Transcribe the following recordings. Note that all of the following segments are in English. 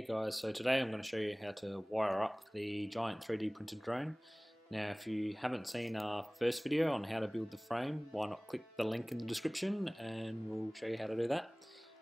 Hey guys, so today I'm going to show you how to wire up the giant 3D printed drone. Now if you haven't seen our first video on how to build the frame, why not click the link in the description and we'll show you how to do that.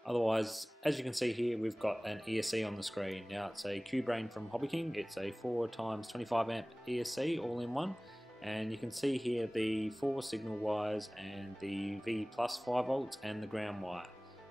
Otherwise, as you can see here, we've got an ESC on the screen. Now it's a Q-Brain from HobbyKing, it's a 4 times 25 amp ESC all in one. And you can see here the four signal wires and the V plus 5 volts and the ground wire.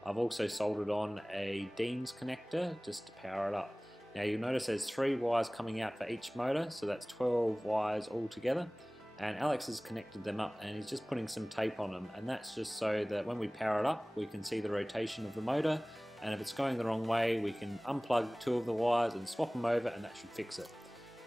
I've also soldered on a Dean's connector just to power it up. Now you'll notice there's three wires coming out for each motor, so that's 12 wires all together. And Alex has connected them up and he's just putting some tape on them. And that's just so that when we power it up, we can see the rotation of the motor. And if it's going the wrong way, we can unplug two of the wires and swap them over and that should fix it.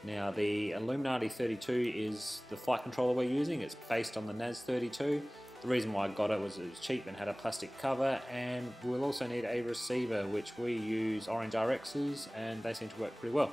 Now the Illuminati 32 is the flight controller we're using. It's based on the Naze32. The reason why I got it was it was cheap and had a plastic cover and we'll also need a receiver which we use Orange RXs and they seem to work pretty well.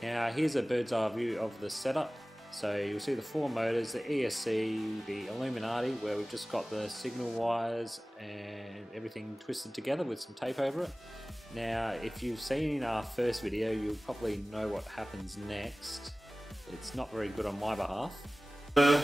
Now here's a bird's eye view of the setup. So you'll see the four motors, the ESC, the Illuminati where we've just got the signal wires and everything twisted together with some tape over it. Now if you've seen our first video you'll probably know what happens next. It's not very good on my behalf. Uh,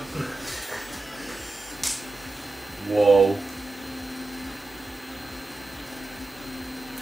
Whoa.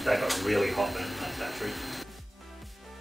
That got really hot then, that battery.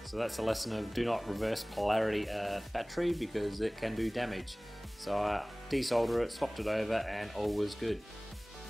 So that's a lesson of do not reverse polarity a battery because it can do damage. So I desolder it, swapped it over and all was good.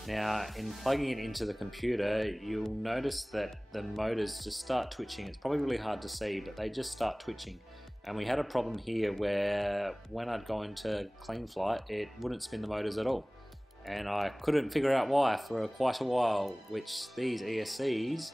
Now in plugging it into the computer you'll notice that the motors just start twitching. It's probably really hard to see but they just start twitching. And we had a problem here where when I'd go into Cleanflight it wouldn't spin the motors at all and I couldn't figure out why for quite a while, which these ESCs,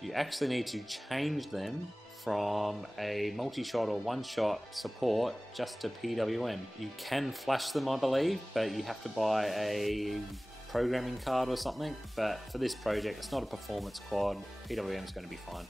you actually need to change them from a multi-shot or one-shot support just to PWM. You can flash them I believe, but you have to buy a programming card or something, but for this project it's not a performance quad, PWM is going to be fine.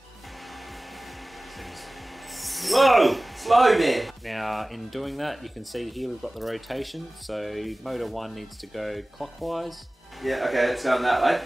Slow! Slow, man! Now, in doing that, you can see here we've got the rotation. So motor one needs to go clockwise. Yeah, okay, it's going that way.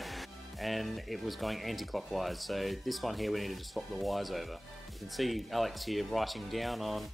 And it was going anti-clockwise. So this one here, we needed to swap the wires over. You can see Alex here writing down on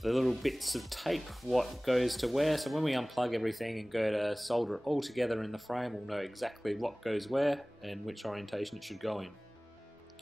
the little bits of tape what goes to where. So when we unplug everything and go to solder it all together in the frame, we'll know exactly what goes where and which orientation it should go in.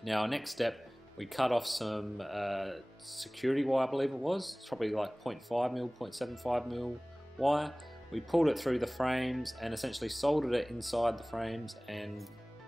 Now, our next step we cut off some uh, security wire, I believe it was. It's probably like 0.5 mil, 0.75 mil wire. We pulled it through the frames and essentially soldered it inside the frames and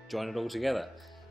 joined it all together.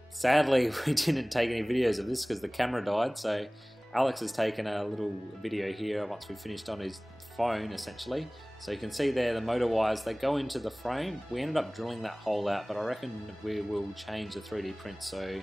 Sadly, we didn't take any videos of this because the camera died, so Alex has taken a little video here once we finished on his phone essentially. So you can see there the motor wires, they go into the frame. We ended up drilling that hole out, but I reckon we will change the 3D print so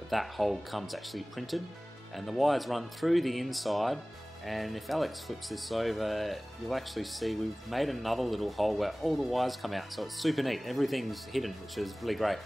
that that hole comes actually printed. And the wires run through the inside and if Alex flips this over you'll actually see we've made another little hole where all the wires come out. So it's super neat. Everything's hidden which is really great.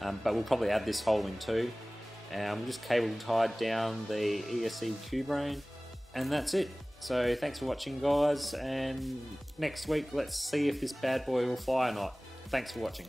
Um, but we'll probably add this hole in too. And we'll just cable tied down the ESC Q-Brain and that's it. So thanks for watching guys and next week let's see if this bad boy will fly or not. Thanks for watching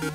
No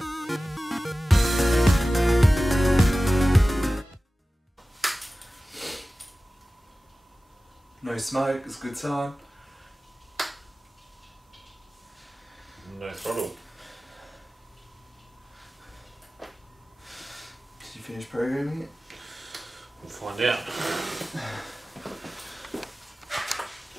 smoke, it's a good sign. No throttle. Did you finish programming it? We'll find out.